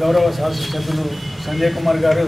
గౌరవ శాసనసభ్యులు సంజయ్ కుమార్ గారు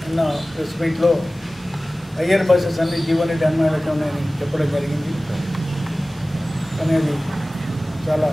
నిన్న ప్రెస్ మీట్లో హయ్యర్ బస్సెస్ అన్ని జీవనరెడ్డి రెడ్డి ఉన్నాయని చెప్పడం జరిగింది. అనేది చాలా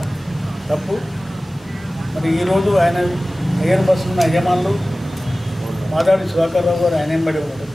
తప్పు. మరి ఈరోజు ఆయన హయ్యర్ బస్సు ఉన్న యజమానులు మాదాడి సుధాకర్ రావు గారు ఆయన ఎంబడి ఉన్నాడు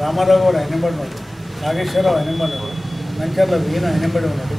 రామారావు గారు ఆయన ఎంబడి ఉన్నాడు నాగేశ్వరరావు ఆయన ఎంబడి ఉన్నాడు నంచర్ల వీణ ఆయన ఎంబడి ఉన్నాడు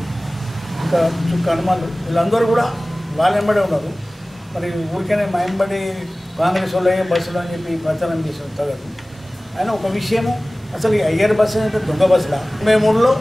ఇంకా చుక్క హనుమాన్లు వీళ్ళందరూ కూడా వాళ్ళ వెంబడే ఉన్నారు. మరి ఊరికనే మా వెంబడి కాంగ్రెస్ వాళ్ళు బస్సులు అని చెప్పి ప్రచారం చేసి తగదు ఆయన ఒక విషయము అసలు ఈ అయ్యర్ బస్సు అంటే దొంగ బస్సులా తొంభై మూడులో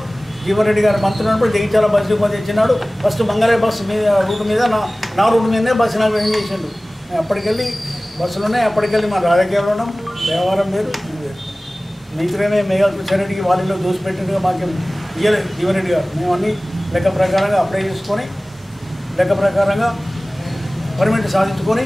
జీవన్ రెడ్డి గారు మంత్రి ఉన్నప్పుడు జగిత్యాల బస్సు డిపో తెచ్చినాడు. ఫస్ట్ మంగళయ్య బస్సు మీద రూట్ మీద నా నా రూట్ మీదనే బస్సు నాకు ఏం చేసిండు. నేను అప్పటికెళ్ళి బస్సులోనే అప్పటికెళ్ళి మా రాజకీయాలు ఉన్నాం. వ్యవహారం వేరు వేరు. మిగతానే మేఘాలు కృష్ణారెడ్డికి వాళ్ళలో దోసిపెట్టినట్టుగా మాకేం ఇయ్యలేదు జీవన్ రెడ్డి గారు. మేము అన్నీ లెక్క ప్రకారంగా అప్లై చేసుకొని లెక్క ప్రకారంగా పర్మిట్ సాధించుకొని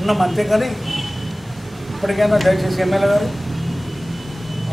ఉన్నాం అంతేకాని ఇప్పటికైనా దయచేసి ఎమ్మెల్యే గారు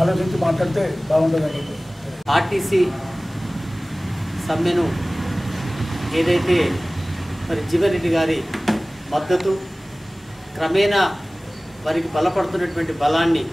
ఆలోచించి మాట్లాడితే బాగుంటుందని ఆర్టీసీ సమ్మెను ఏదైతే మరి జీవన్రెడ్డి గారి మద్దతు క్రమేణా వారికి బలపడుతున్నటువంటి బలాన్ని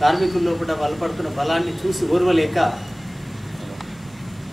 కార్మికుల్లో కూడా బలపడుతున్న బలాన్ని చూసి ఓర్వలేక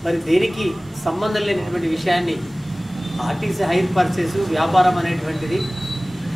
మరి దేనికి సంబంధం లేనటువంటి విషయాన్ని ఆర్టీసీ హైర్ పర్చేస్ వ్యాపారం అనేటువంటిది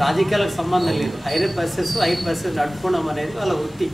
రాజకీయాలకు సంబంధం లేదు. హైర్ పర్సెస్ హైర్ పర్సెస్ నడుపుకోవడం అనేది వాళ్ళ వృత్తి.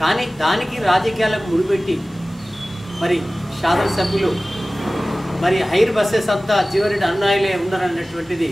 కానీ దానికి రాజకీయాలకు ముడిపెట్టి మరి శాసనసభ్యులు మరి హైర్ బస్సెస్ అంతా జీవరెడ్డి అన్నాయిలే ఉన్నారన్నటువంటిది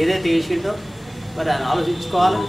ఏదైతే చేసిండో మరి ఆయన ఆలోచించుకోవాలి?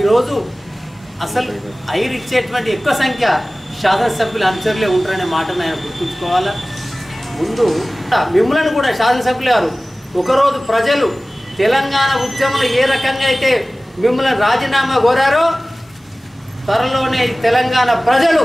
ఈరోజు అసలు హైర్ ఇచ్చేటువంటి ఎక్కువ సంఖ్య శాసనసభ్యులు అనుచరులే ఉంటారనే మాటను ఆయన గుర్తుంచుకోవాలా? ముందు మిమ్మల్ని కూడా శాసనసభ్యులు గారు ఒకరోజు ప్రజలు తెలంగాణ ఉద్యమంలో ఏ రకంగా అయితే మిమ్మల్ని రాజీనామా కోరారో త్వరలోనే తెలంగాణ ప్రజలు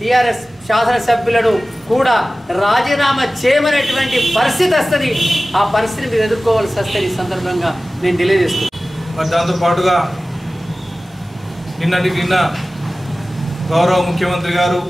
టీఆర్ఎస్ శాసనసభ్యులను కూడా రాజీనామా చేయమనేటువంటి పరిస్థితి వస్తుంది. ఆ పరిస్థితిని మీరు ఎదుర్కోవాల్సి వస్తుంది ఈ సందర్భంగా నేను తెలియజేస్తున్నాను మరి దాంతో నిన్నటి నిన్న గౌరవ ముఖ్యమంత్రి గారు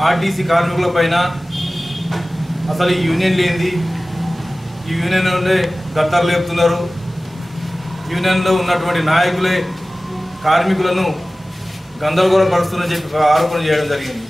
ఆర్టీసీ కార్మికుల పైన అసలు ఈ యూనియన్ లేనిది. ఈ యూనియన్ యూనియన్లోనే గత్తర్ లేపుతున్నారు యూనియన్లో ఉన్నటువంటి నాయకులే కార్మికులను గందరగోళపరుస్తున్నారని చెప్పి ఒక ఆరోపణ చేయడం జరిగింది.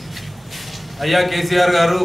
అయ్యా కేసీఆర్ గారు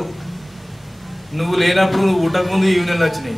నువ్వు లేనప్పుడు నువ్వు పుట్టకముందు యూనియన్లు వచ్చినాయి.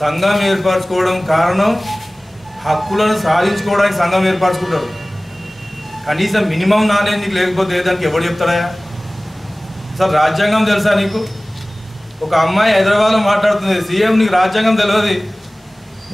సంఘం ఏర్పరచుకోవడం కారణం హక్కులను సాధించుకోవడానికి సంఘం ఏర్పరచుకుంటారు. కనీసం మినిమం నాలెడ్జ్ నీకు లేకపోతే దానికి ఎవడు చెప్తాడా సార్ రాజ్యాంగం తెలుసా నీకు? ఒక అమ్మాయి హైదరాబాద్లో మాట్లాడుతుంది సీఎం నీకు రాజ్యాంగం తెలియదు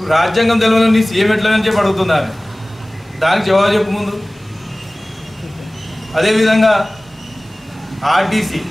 రాజ్యాంగం తెలియదు నీ సీఎం ఎట్లా చెప్పి అడుగుతుందా ఆమె. దానికి జవాబు చెప్పు ముందు. అదేవిధంగా ఆర్టీసీ.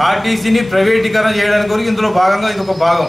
ఆర్టీసీని ప్రైవేటీకరణ చేయడానికి కొరకు ఇందులో భాగంగా ఇది ఒక భాగం.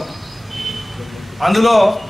అందులో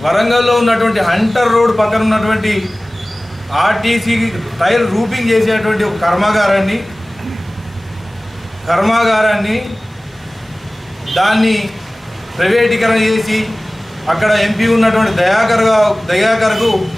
వరంగల్లో ఉన్నటువంటి హంటర్ రోడ్ పక్కన ఉన్నటువంటి ఆర్టీసీ టైర్ రూపింగ్ చేసేటువంటి ఒక కర్మాగారాన్ని కర్మాగారాన్ని దాన్ని ప్రైవేటీకరణ చేసి అక్కడ ఎంపీ ఉన్నటువంటి దయాకర్ దయాకర్కు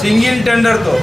సింగిల్ టెండర్తో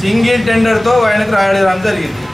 సింగిల్ టెండర్తో ఆయనకు రాయడం జరిగింది.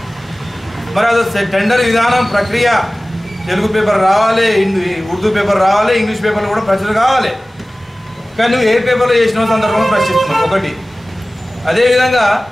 మరి అది టెండర్ విధానం ప్రక్రియ తెలుగు పేపర్ రావాలి హిందీ- ఉర్దూ పేపర్ రావాలి ఇంగ్లీష్ పేపర్లు కూడా ప్రచురణ కావాలి. కానీ నువ్వు ఏ పేపర్లో చేసిన సందర్భంలో ప్రశ్నిస్తున్నావు. ఒకటి. అదేవిధంగా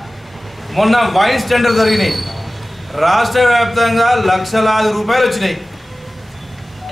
మొన్న వైన్స్ టెండర్ జరిగినాయి. రాష్ట్ర వ్యాప్తంగా లక్షలాది రూపాయలు వచ్చినాయి.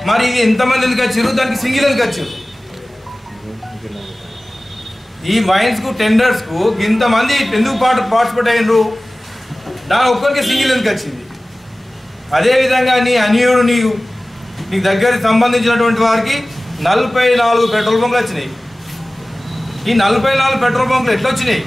మరి ఇది ఎంతమంది ఎందుకు వచ్చారు? దానికి సింగిల్ ఎందుకు వచ్చారు? ఈ వైన్స్కు టెండర్స్కు ఇంతమంది ఎందుకు పాటు పార్టిసిపేట్ అయ్యారు దాని ఒక్కరికి సింగిల్ ఎందుకు వచ్చింది? అదేవిధంగా నీ అనియుడు నీవు నీ దగ్గరికి సంబంధించినటువంటి వారికి నలభై నాలుగు పెట్రోల్ బంకులు వచ్చినాయి. ఈ నలభై నాలుగు పెట్రోల్ బంకులు ఎట్లా వచ్చినాయి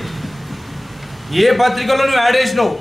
ఏ పత్రికలో నువ్వు యాడ్ చేసినావు?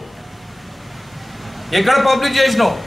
ఎక్కడ పబ్లిక్ చేసినావు?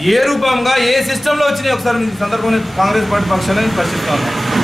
ఏ రూపంగా ఏ సిస్టంలో వచ్చినాయి? ఒకసారి ఈ సందర్భంలో కాంగ్రెస్ పార్టీ పక్షాన్ని ప్రశ్నిస్తాను.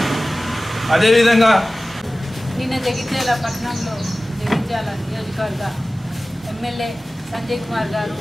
అదేవిధంగా నిన్న జగిత్యాల పట్టణంలో జగిత్యాల నియోజకవర్గ ఎమ్మెల్యే సంజయ్ కుమార్ గారు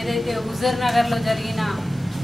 ఏదైతే హుజర్ నగర్లో జరిగిన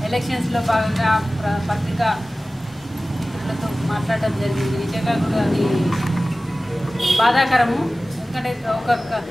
ఎలక్షన్స్లో భాగంగా ప్ర- మాట్లాడడం జరిగింది. నిజంగా కూడా అది బాధాకరము. ఎందుకంటే ఒక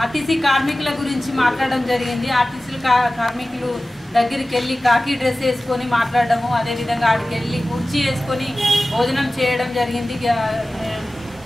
ఆర్టీసీ కార్మికుల గురించి మాట్లాడడం జరిగింది. ఆర్టీసీ కా కార్మికులు దగ్గరికి వెళ్ళి కాకి డ్రెస్ వేసుకొని మాట్లాడడము అదేవిధంగా ఆడికి వెళ్ళి కుర్చీ వేసుకొని భోజనం చేయడం జరిగింది.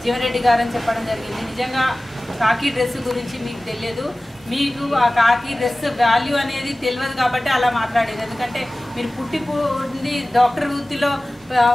జీవరెడ్డి గారని చెప్పడం జరిగింది. నిజంగా కాకి డ్రెస్ గురించి మీకు తెలియదు. మీకు ఆ కాకి డ్రెస్ వాల్యూ అనేది తెలియదు కాబట్టి అలా మాట్లాడేది. ఎందుకంటే మీరు పుట్టి పుట్టి డాక్టర్ వృత్తిలో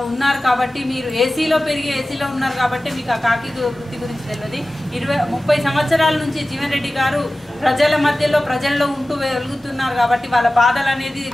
ఉన్నారు కాబట్టి మీరు ఏసీలో పెరిగి ఏసీలో ఉన్నారు కాబట్టి మీకు ఆ కాకి వృత్తి గురించి తెలియదు. ఇరవై ముప్పై సంవత్సరాల నుంచి జీవన్ రెడ్డి గారు ప్రజల మధ్యలో ప్రజల్లో ఉంటూ వెలుగుతున్నారు కాబట్టి వాళ్ళ బాధలు అనేది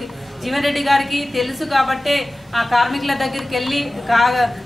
జీవన్ రెడ్డి గారికి తెలుసు కాబట్టే ఆ కార్మికుల దగ్గరికి వెళ్ళి కా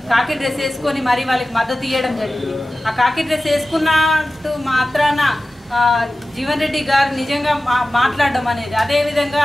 కాకి డ్రెస్ వేసుకొని మరి వాళ్ళకి మద్దతు ఇవ్వడం జరిగింది. ఆ కాకి డ్రెస్ వేసుకున్నట్టు మాత్రాన జీవన్ రెడ్డి గారు నిజంగా మా మాట్లాడడం అనేది అదేవిధంగా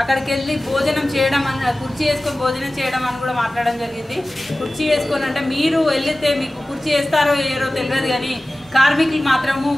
అక్కడికి వెళ్ళి భోజనం చేయడం అని కుర్చీ వేసుకొని భోజనం చేయడం అని కూడా మాట్లాడడం జరిగింది. కుర్చీ వేసుకొని అంటే మీరు వెళితే మీకు కుర్చీ వేస్తారో ఏరో తెలియదు కానీ కార్మికులు మాత్రము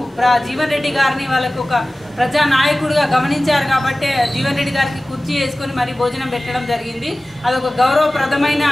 జీవన్ రెడ్డి గారిని వాళ్ళకు ఒక ప్రజా నాయకుడిగా గమనించారు కాబట్టి జీవన్ రెడ్డి గారికి కుర్చీ వేసుకొని మరి భోజనం పెట్టడం జరిగింది. అదొక గౌరవప్రదమైన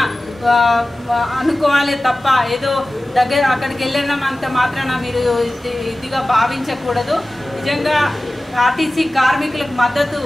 అనుకోవాలి తప్ప ఏదో దగ్గర అక్కడికి వెళ్ళినాం అంత మాత్రాన మీరు ఇదిగా భావించకూడదు. నిజంగా ఆర్టీసీ కార్మికులకు మద్దతు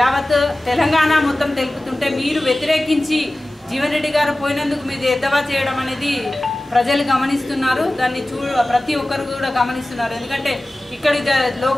యావత్ తెలంగాణ మొత్తం తెలుపుతుంటే మీరు వ్యతిరేకించి జీవన్ రెడ్డి గారు పోయినందుకు మీరు ఎద్దవా చేయడం అనేది ప్రజలు గమనిస్తున్నారు. దాన్ని చూ ప్రతి ఒక్కరు కూడా గమనిస్తున్నారు. ఎందుకంటే ఇక్కడ లో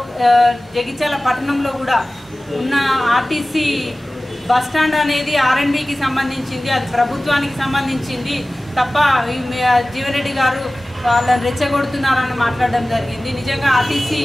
జగిత్యాల పట్టణంలో కూడా ఉన్న ఆర్టీసీ బస్ స్టాండ్ అనేది ఆర్ఎండ్బికి సంబంధించింది అది ప్రభుత్వానికి సంబంధించింది తప్ప జీవరెడ్డి గారు వాళ్ళని రెచ్చగొడుతున్నారని మాట్లాడడం జరిగింది. నిజంగా ఆర్టీసీ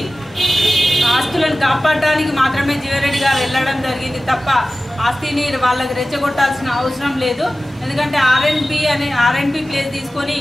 ఆస్తులను కాపాడడానికి మాత్రమే జీవరెడ్డి గారు వెళ్ళడం జరిగింది తప్ప ఆస్తిని వాళ్ళకి రెచ్చగొట్టాల్సిన అవసరం లేదు. ఎందుకంటే ఆర్ఎన్బి అనే ఆర్ఎన్బి ప్లేస్ తీసుకొని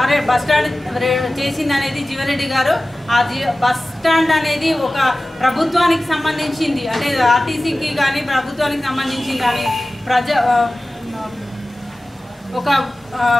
ఆర్ఏ బస్ స్టాండ్ చేసింది అనేది జీవరెడ్డి గారు. ఆ జీ బస్ స్టాండ్ అనేది ఒక ప్రభుత్వానికి సంబంధించింది. అంటే ఆర్టీసీకి కానీ ప్రభుత్వానికి సంబంధించింది. కానీ ప్రజ ఒక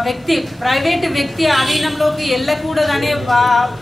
వ్యక్తి ప్రైవేట్ వ్యక్తి ఆధీనంలోకి వెళ్ళకూడదనే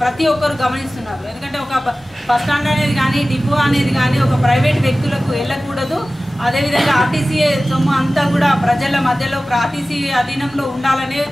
ప్రతి ఒక్కరు గమనిస్తున్నారు. ఎందుకంటే ఒక బ- బస్ స్టాండ్ అనేది కానీ డిపో అనేది కానీ ఒక ప్రైవేట్ వ్యక్తులకు వెళ్ళకూడదు. అదేవిధంగా ఆర్టీసీ సొమ్ము అంతా కూడా ప్రజల మధ్యలో ఆర్టీసీ అధీనంలో ఉండాలనే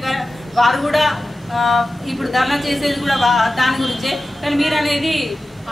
వారు కూడా ఇప్పుడు ధర్నా చేసేది కూడా దాని గురించే. కానీ మీరు అనేది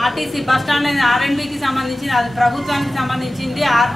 ఆర్టీసీ బస్ స్టాండ్ అనేది ఆర్ఎండ్బికి సంబంధించింది అది ప్రభుత్వానికి సంబంధించింది. ఆర్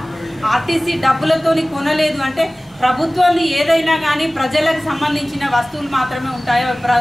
ఆర్టీసీ డబ్బులతోని కొనలేదు అంటే ప్రభుత్వాలు ఏదైనా కానీ ప్రజలకు సంబంధించిన వస్తువులు మాత్రమే ఉంటాయి ప్ర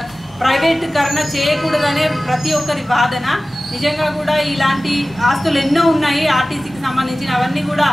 ప్రైవేటీకరణ చేయకూడదనే ప్రతి ఒక్కరి వాదన. నిజంగా కూడా ఇలాంటి ఆస్తులు ఎన్నో ఉన్నాయి ఆర్టీసీకి సంబంధించిన. అవన్నీ కూడా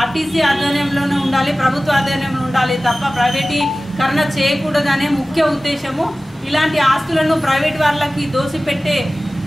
ఆర్టీసీ ఆధ్వర్యంలోనే ఉండాలి ప్రభుత్వ ఆధ్వర్యంలో ఉండాలి తప్ప ప్రైవేటీకరణ చేయకూడదనే ముఖ్య ఉద్దేశము. ఇలాంటి ఆస్తులను ప్రైవేట్ వాళ్ళకి దోసిపెట్టే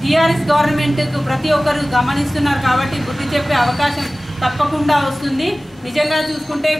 టీఆర్ఎస్ గవర్నమెంట్కు ప్రతి ఒక్కరు గమనిస్తున్నారు కాబట్టి బుద్ధి చెప్పే అవకాశం తప్పకుండా వస్తుంది. నిజంగా చూసుకుంటే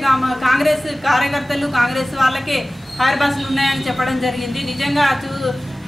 కాంగ్రెస్ కార్యకర్తలు కాంగ్రెస్ వాళ్ళకే హైర్ బస్సులు ఉన్నాయని చెప్పడం జరిగింది. నిజంగా చూ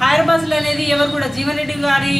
హైర్ బస్సులు అనేది ఎవరు కూడా జీవన్ రెడ్డి గారి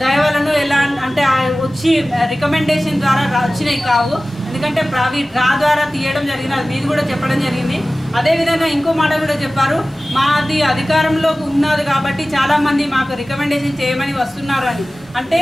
దయవలను ఎలా అంటే వచ్చి రికమెండేషన్ ద్వారా వచ్చినవి వచ్చినాయి కావు. ఎందుకంటే అవి డ్రా ద్వారా తీయడం జరిగింది. అది మీది కూడా చెప్పడం జరిగింది. అదేవిధంగా ఇంకో మాట కూడా చెప్పారు. మాది అధికారంలోకి ఉన్నది కాబట్టి చాలామంది మాకు రికమెండేషన్ చేయమని వస్తున్నారు అని. అంటే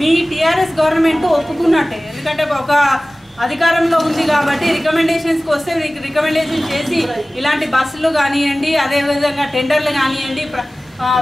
మీ టీఆర్ఎస్ గవర్నమెంట్ ఒప్పుకున్నట్టే. ఎందుకంటే ఒక అధికారంలో ఉంది కాబట్టి రికమెండేషన్స్కి వస్తే మీకు రికమెండేషన్ చేసి ఇలాంటి బస్సులు కానివ్వండి అదేవిధంగా టెండర్లు కానివ్వండి ప్ర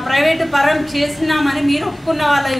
ప్రైవేటు పరం చేసినామని మీరు ఒప్పుకున్న వాళ్ళు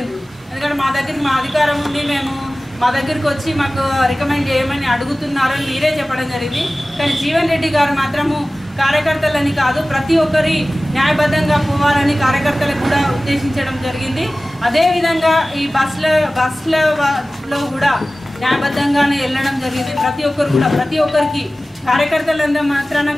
ఎందుకంటే మా దగ్గర మా అధికారం ఉంది మేము మా దగ్గరికి వచ్చి మాకు రికమెండ్ చేయమని అడుగుతున్నారని మీరే చెప్పడం జరిగింది. కానీ జీవన్ రెడ్డి గారు మాత్రము కార్యకర్తలని కాదు ప్రతి ఒక్కరి న్యాయబద్ధంగా పోవాలని కార్యకర్తలకు కూడా ఉద్దేశించడం జరిగింది. అదేవిధంగా ఈ బస్సుల బస్సులలో కూడా న్యాయబద్ధంగానే వెళ్ళడం జరిగింది. ప్రతి ఒక్కరు కూడా ప్రతి ఒక్కరికి కార్యకర్తలంతా మాత్రాన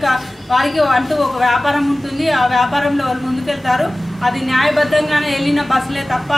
వారికి అంటూ ఒక వ్యాపారం ఉంటుంది. ఆ వ్యాపారంలో వారు ముందుకెళ్తారు. అది న్యాయబద్ధంగానే వెళ్ళిన బస్సులే తప్ప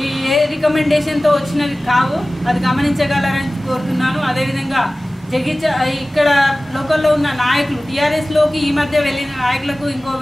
ఈ ఏ రికమెండేషన్తో వచ్చినవి కావు. అది గమనించగలరని కోరుతున్నాను. అదేవిధంగా జగిచ ఇక్కడ లోకల్లో ఉన్న నాయకులు టీఆర్ఎస్లోకి ఈ మధ్య వెళ్ళిన నాయకులకు ఇంకో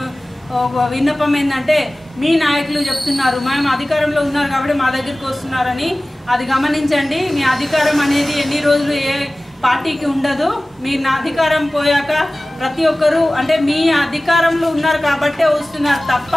విన్నపం ఏంటంటే మీ నాయకులు చెప్తున్నారు మేము అధికారంలో ఉన్నారు కాబట్టి మా దగ్గరికి వస్తున్నారని. అది గమనించండి మీ అధికారం అనేది ఎన్ని రోజులు ఏ పార్టీకి ఉండదు. మీ నా అధికారం పోయాక ప్రతి ఒక్కరూ అంటే మీ అధికారంలో ఉన్నారు కాబట్టే వస్తున్నారు తప్ప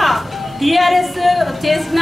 టీఆర్ఎస్ చేసిన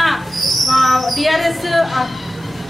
టీఆర్ఎస్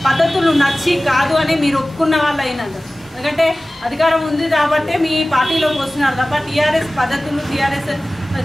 పద్ధతులు నచ్చి కాదు అని మీరు ఒప్పుకున్న వాళ్ళు అయినారు ఎందుకంటే అధికారం ఉంది కాబట్టి మీ పార్టీలోకి వస్తున్నారు తప్ప టీఆర్ఎస్ పద్ధతులు టీఆర్ఎస్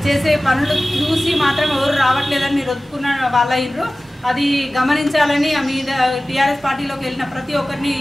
చేసే పనులు చూసి మాత్రం ఎవరు రావట్లేదని మీరు ఒప్పుకున్న వాళ్ళ అది గమనించాలని మీ టీఆర్ఎస్ పార్టీలోకి వెళ్ళిన ప్రతి ఒక్కరిని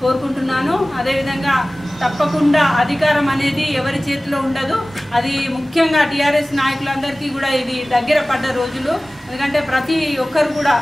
కోరుకుంటున్నాను. అదేవిధంగా తప్పకుండా అధికారం అనేది ఎవరి చేతిలో ఉండదు. అది ముఖ్యంగా టీఆర్ఎస్ నాయకులందరికీ కూడా ఇది దగ్గర పడ్డ రోజులు. ఎందుకంటే ప్రతి ఒక్కరు కూడా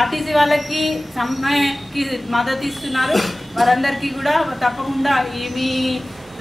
ఆర్టీసీ వాళ్ళకి సమ్మెకి మద్దతు ఇస్తున్నారు. వారందరికీ కూడా తప్పకుండా ఈ మీ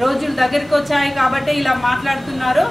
రోజులు దగ్గరికి వచ్చాయి కాబట్టి ఇలా మాట్లాడుతున్నారు.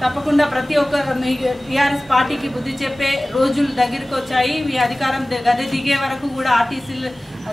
తప్పకుండా ప్రతి ఒక్క మీ టీఆర్ఎస్ పార్టీకి బుద్ధి చెప్పే రోజులు దగ్గరికి వచ్చాయి. మీ అధికారం గది దిగే వరకు కూడా ఆర్టీసీ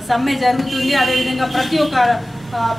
సమ్మె జరుగుతుంది. అదేవిధంగా ప్రతి ఒక్క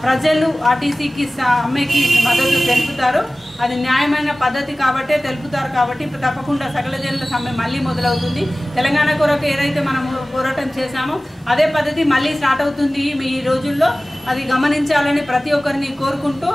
ప్రజలు ఆర్టీసీకి సమ్మెకి మద్దతు తెలుపుతారు. అది న్యాయమైన పద్ధతి కాబట్టే తెలుపుతారు కాబట్టి ఇప్పుడు తప్పకుండా సకల జనుల సమ్మె మళ్ళీ మొదలవుతుంది. తెలంగాణ కొరకు ఏదైతే మనం పోరాటం చేశామో అదే పద్ధతి మళ్ళీ స్టార్ట్ అవుతుంది మీ ఈ రోజుల్లో. అది గమనించాలని ప్రతి ఒక్కరిని కోరుకుంటూ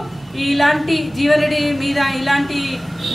ఇలాంటి జీవనరెడ్డి మీద ఇలాంటి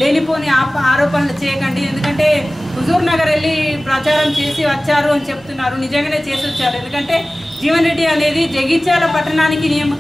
లేనిపోని ఆప ఆరోపణలు చేయకండి. ఎందుకంటే హుజూర్ నగర్ వెళ్ళి ప్రచారం చేసి వచ్చారు అని చెప్తున్నారు. నిజంగానే చేసి వచ్చారు. ఎందుకంటే జీవన్ రెడ్డి అనేది జగిత్యాల పట్టణానికి నియమ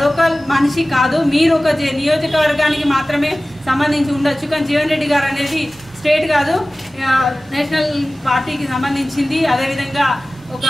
లోకల్ మనిషి కాదు. మీరు ఒక నియోజకవర్గానికి మాత్రమే సంబంధించి ఉండొచ్చు. కానీ జీవన్ రెడ్డి గారు అనేది స్టేట్ కాదు. నేషనల్ పార్టీకి సంబంధించింది. అదేవిధంగా ఒక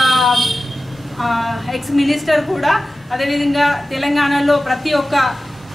ఎక్స్ మినిస్టర్ కూడా. అదేవిధంగా తెలంగాణలో ప్రతి ఒక్క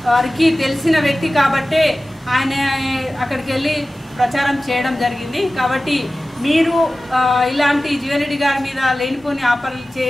వారికి తెలిసిన వ్యక్తి కాబట్టే ఆయన అక్కడికి వెళ్ళి ప్రచారం చేయడం జరిగింది. కాబట్టి మీరు ఇలాంటి జీవనరెడ్డి గారి మీద లేనిపోని ఆపనలు చే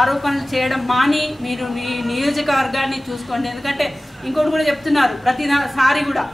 ఆరోపణలు చేయడం మాని మీరు మీ నియోజకవర్గాన్ని చూసుకోండి. ఎందుకంటే ఇంకోటి కూడా చెప్తున్నారు ప్రతిసారి సారి కూడా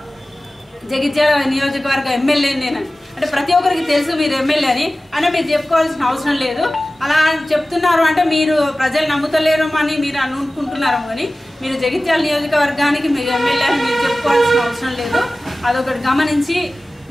జగిత్యాల నియోజకవర్గ ఎమ్మెల్యే నేనని. అంటే ప్రతి ఒక్కరికి తెలుసు మీరు ఎమ్మెల్యే అని అని మీరు చెప్పుకోవాల్సిన అవసరం లేదు. అలా చెప్తున్నారు అంటే మీరు ప్రజలు నమ్ముతలేరు అని మీరు అనుకుంటున్నారు కానీ మీరు జగిత్యాల నియోజకవర్గానికి మీరు ఎమ్మెల్యే అని మీరు చెప్పుకోవాల్సిన అవసరం లేదు. అదొకటి గమనించి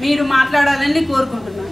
మీరు మాట్లాడాలని కోరుకుంటున్నాను.